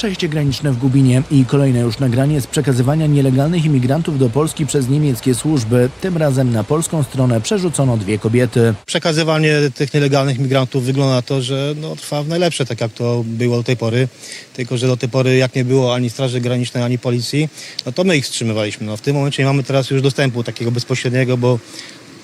Przejście graniczne w Gubinie i kolejne już nagranie z przekazywania nielegalnych imigrantów do Polski przez niemieckie służby. Tym razem na polską stronę przerzucono dwie kobiety. Przekazywanie tych nielegalnych migrantów wygląda na to, że no, trwa w najlepsze, tak jak to było do tej pory. Tylko, że do tej pory jak nie było ani Straży Granicznej, ani policji, no to my ich wstrzymywaliśmy. No, w tym momencie nie mamy teraz już dostępu takiego bezpośredniego, bo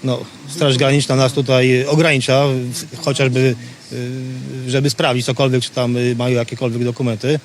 no, Straż Graniczna nas tutaj ogranicza, chociażby y, żeby sprawdzić cokolwiek, czy tam y, mają jakiekolwiek dokumenty. Y,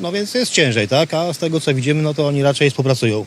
No więc jest ciężej, tak? A z tego co widzimy, no to oni raczej współpracują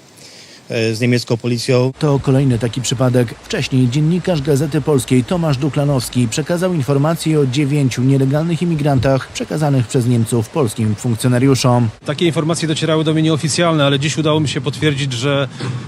z niemiecką policją. To kolejny taki przypadek. Wcześniej dziennikarz Gazety Polskiej Tomasz Duklanowski przekazał informacje o dziewięciu nielegalnych imigrantach przekazanych przez Niemców polskim funkcjonariuszom. Takie informacje docierały do mnie nieoficjalne, ale dziś udało mi się potwierdzić, że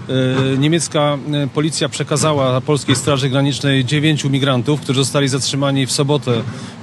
e, niemiecka e, policja przekazała polskiej Straży Granicznej dziewięciu migrantów, którzy zostali zatrzymani w sobotę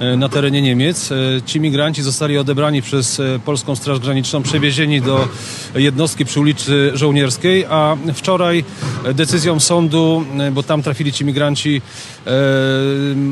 e, na terenie Niemiec. E, ci migranci zostali odebrani przez e, polską Straż Graniczną, przewiezieni do jednostki przy ulicy Żołnierskiej, a wczoraj decyzją sądu, bo tam trafili ci migranci, e,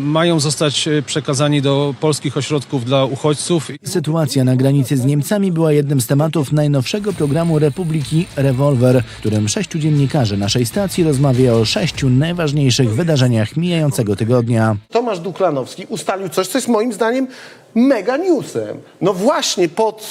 mają zostać e, przekazani do polskich ośrodków dla uchodźców. Sytuacja na granicy z Niemcami była jednym z tematów najnowszego programu Republiki Revolver, w którym sześciu dziennikarzy naszej stacji rozmawia o sześciu najważniejszych wydarzeniach mijającego tygodnia. Tomasz Duklanowski ustalił coś, co jest moim zdaniem mega newsem. No właśnie pod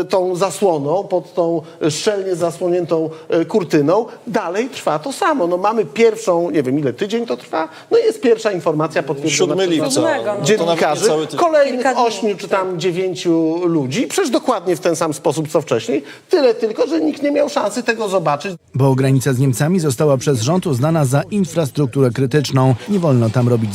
e, tą zasłoną, pod tą szczelnie zasłoniętą e, kurtyną dalej trwa to samo. No mamy pierwszą, nie wiem ile tydzień to trwa, no i jest pierwsza informacja potwierdzona 7 przez lipca. Dziennikarzy, kolejnych Kilka dni. ośmiu czy tam dziewięciu ludzi, przecież dokładnie w ten sam sposób co wcześniej, tyle tylko, że nikt nie miał szansy tego zobaczyć. Bo granica z Niemcami została przez rząd uznana za infrastrukturę krytyczną. Nie wolno tam robić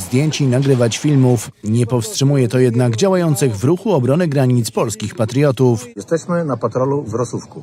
zdjęć i nagrywać filmów. Nie powstrzymuje to jednak działających w ruchu obrony granic polskich patriotów. Jesteśmy na patrolu w Rosówku.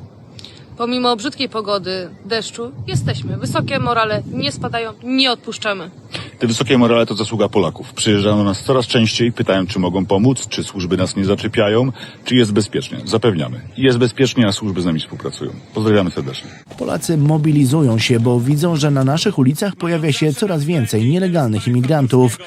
Pomimo brzydkiej pogody, deszczu, jesteśmy. Wysokie morale nie spadają, nie odpuszczamy. Te wysokie morale to zasługa Polaków. Przyjeżdżają do nas coraz częściej, pytają, czy mogą pomóc, czy służby nas nie zaczepiają, czy jest bezpiecznie. Zapewniamy. Jest bezpiecznie, a służby z nami współpracują. Pozdrawiamy serdecznie. Polacy mobilizują się, bo widzą, że na naszych ulicach pojawia się coraz więcej nielegalnych imigrantów.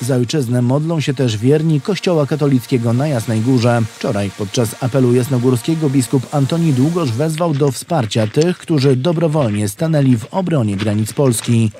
Za ojczyznę modlą się też wierni Kościoła katolickiego na Jasnej Górze. Wczoraj podczas apelu jasnogórskiego biskup Antoni Długosz wezwał do wsparcia tych, którzy dobrowolnie stanęli w obronie granic Polski.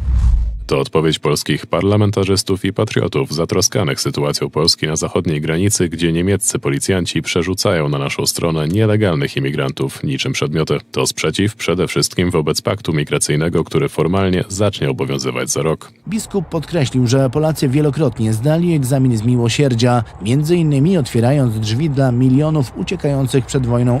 To odpowiedź polskich parlamentarzystów i patriotów zatroskanych sytuacją Polski na zachodniej granicy, gdzie niemieccy policjanci przerzucają na naszą stronę nielegalnych imigrantów niczym przedmioty. To sprzeciw przede wszystkim wobec paktu migracyjnego, który formalnie zacznie obowiązywać za rok. Biskup podkreślił, że Polacy wielokrotnie zdali egzamin z miłosierdzia, między innymi otwierając drzwi dla milionów uciekających przed wojną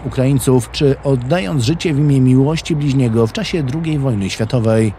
Ukraińców, czy oddając życie w imię miłości bliźniego w czasie II wojny światowej.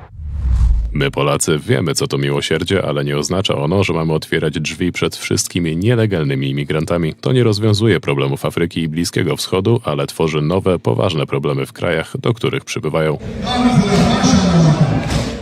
My, Polacy, wiemy, co to miłosierdzie, ale nie oznacza ono, że mamy otwierać drzwi przed wszystkimi nielegalnymi imigrantami. To nie rozwiązuje problemów Afryki i Bliskiego Wschodu, ale tworzy nowe, poważne problemy w krajach, do których przybywają.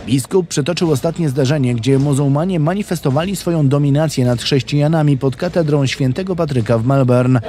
Biskup przytoczył ostatnie zdarzenie, gdzie muzułmanie manifestowali swoją dominację nad chrześcijanami pod katedrą świętego Patryka w Melbourne.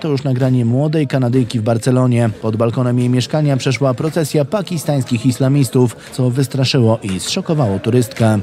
To już nagranie młodej Kanadyjki w Barcelonie. Pod balkonem jej mieszkania przeszła procesja pakistańskich islamistów, co wystraszyło i zszokowało turystkę.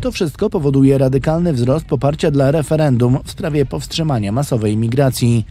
To wszystko powoduje radykalny wzrost poparcia dla referendum w sprawie powstrzymania masowej migracji.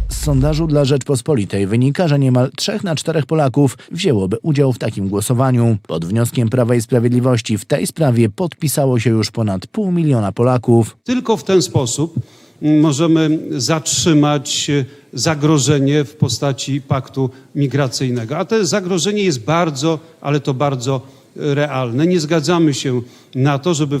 Z sondażu dla Rzeczpospolitej wynika, że niemal 3 na 4 Polaków wzięłoby udział w takim głosowaniu. Pod wnioskiem Prawa i Sprawiedliwości w tej sprawie podpisało się już ponad pół miliona Polaków. Tylko w ten sposób możemy zatrzymać e, zagrożenie w postaci paktu migracyjnego. A to zagrożenie jest bardzo, ale to bardzo e, realne. Nie zgadzamy się na to, żeby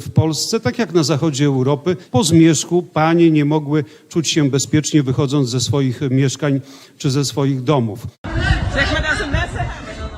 w Polsce, tak jak na zachodzie Europy, po zmierzchu panie nie mogły czuć się bezpiecznie wychodząc ze swoich mieszkań czy ze swoich domów.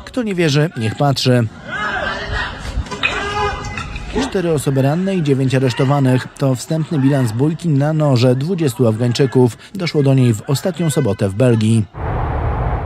Kto nie wierzy, niech patrzy. Cztery osoby ranne i dziewięć aresztowanych. To wstępny bilans bójki na noże 20 Afgańczyków. Doszło do niej w ostatnią sobotę w Belgii.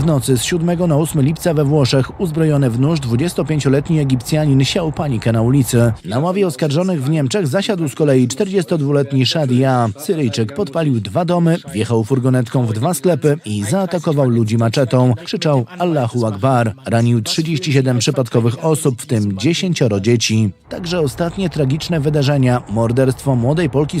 W nocy z 7 na 8 lipca we Włoszech uzbrojony w nóż 25-letni Egipcjanin siał panikę na ulicy. Na ławie oskarżonych w Niemczech zasiadł z kolei 42-letni Shadia. Syryjczyk podpalił dwa domy, wjechał furgonetką w dwa sklepy i zaatakował ludzi maczetą. Krzyczał Allahu Akbar. Ranił 37 przypadkowych osób, w tym 10 dzieci. Także ostatnie tragiczne wydarzenia, morderstwo młodej Polki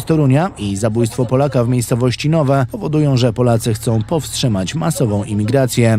z Torunia i zabójstwo Polaka w miejscowości Nowe powodują, że Polacy chcą powstrzymać masową imigrację.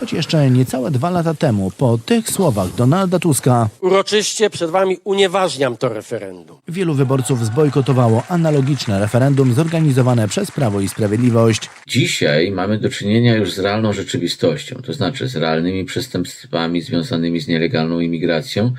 Choć jeszcze niecałe dwa lata temu, po tych słowach Donalda Tuska, Uroczyście przed wami unieważniam to referendum. wielu wyborców zbojkotowało analogiczne referendum zorganizowane przez Prawo i Sprawiedliwość. Dzisiaj mamy do czynienia już z realną rzeczywistością, to znaczy z realnymi przestępstwami związanymi z nielegalną imigracją,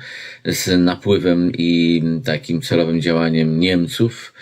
z napływem i takim celowym działaniem Niemców,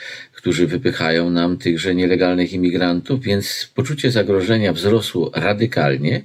którzy wypychają nam tychże nielegalnych imigrantów, więc poczucie zagrożenia wzrosło radykalnie,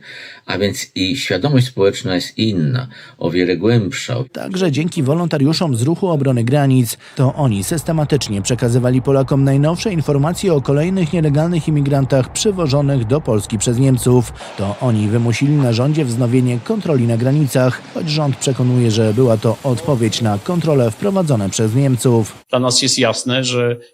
a więc i świadomość społeczna jest inna, o wiele głębsza, Także dzięki wolontariuszom z ruchu obrony granic, to oni systematycznie przekazywali Polakom najnowsze informacje o kolejnych nielegalnych imigrantach przywożonych do Polski przez Niemców. To oni wymusili na rządzie wznowienie kontroli na granicach, choć rząd przekonuje, że była to odpowiedź na kontrole wprowadzone przez Niemców. Dla nas jest jasne, że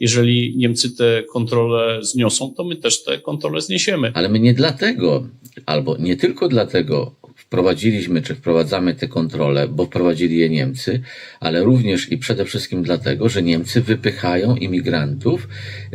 jeżeli Niemcy te kontrole zniosą, to my też te kontrole zniesiemy. Ale my nie dlatego, albo nie tylko dlatego wprowadziliśmy czy wprowadzamy te kontrole, bo wprowadzili je Niemcy, ale również i przede wszystkim dlatego, że Niemcy wypychają imigrantów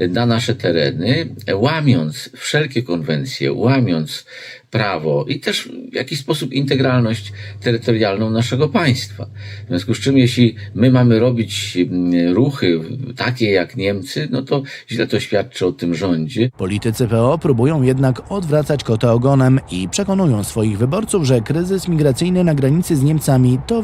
na nasze tereny, łamiąc wszelkie konwencje, łamiąc prawo i też w jakiś sposób integralność terytorialną naszego państwa. W związku z czym, jeśli my mamy robić mm, ruchy takie jak Niemcy, no to źle to świadczy o tym rządzie. Politycy PO próbują jednak odwracać kota ogonem i przekonują swoich wyborców, że kryzys migracyjny na granicy z Niemcami to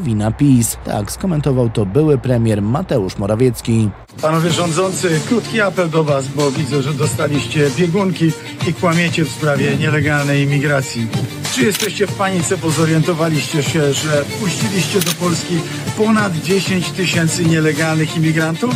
wina PiS. Tak skomentował to były premier Mateusz Morawiecki. Panowie rządzący, krótki apel do Was, bo widzę, że dostaliście biegunki i kłamiecie w sprawie nielegalnej imigracji. Czy jesteście w panice, bo zorientowaliście się, że wpuściliście do Polski ponad 10 tysięcy nielegalnych imigrantów?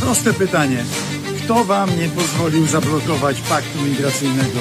Proste pytanie. Kto Wam nie pozwolił zablokować paktu migracyjnego?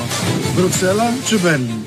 Bruksela czy Berlin?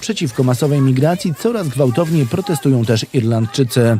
Przeciwko masowej migracji coraz gwałtowniej protestują też Irlandczycy.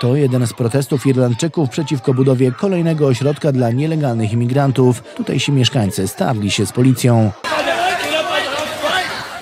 To jeden z protestów Irlandczyków przeciwko budowie kolejnego ośrodka dla nielegalnych imigrantów. Tutejsi mieszkańcy starli się z policją.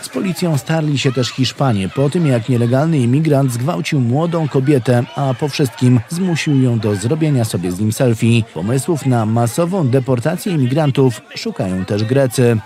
Z policją starli się też Hiszpanie po tym, jak nielegalny imigrant zgwałcił młodą kobietę, a po wszystkim zmusił ją do zrobienia sobie z nim selfie. Pomysłów na masową deportację imigrantów szukają też Grecy.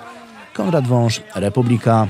Konrad Wąż, Republika.